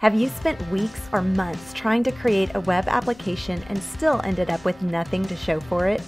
Have you spent weeks or months trying to create a web application and still ended up with nothing to show for it?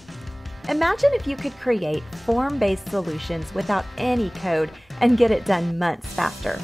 Imagine if you could create form based solutions without any code and get it done months faster.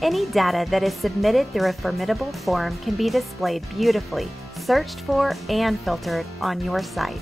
Any data that is submitted through a formidable form can be displayed beautifully, searched for, and filtered on your site.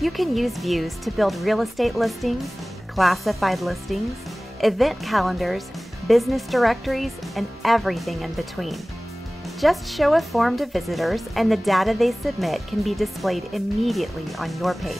You can use views to build real estate listings, classified listings, event calendars, business directories, and everything in between. Just show a form to visitors and the data they submit can be displayed immediately on your page.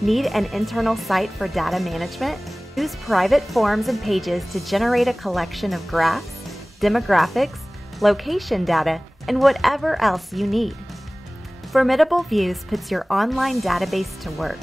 Need an internal site for data management? Use private forms and pages to generate a collection of graphs, demographics, location data, and whatever else you need. Formidable Views puts your online database to work.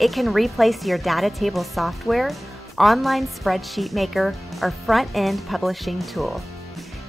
It can replace your data table software online spreadsheet maker, or front-end publishing tool.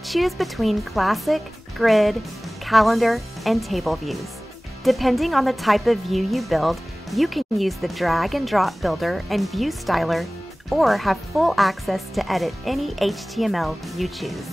Choose between classic, grid, calendar, and table views. Depending on the type of view you build, you can use the drag and drop builder and view styler or have full access to edit any HTML you choose.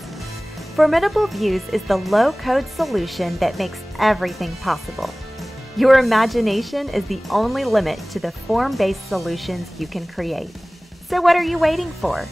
Formidable Views is the low-code solution that makes everything possible. Your imagination is the only limit to the form-based solutions you can create. So what are you waiting for?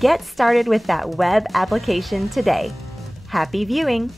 Get started with that web application today. Happy viewing!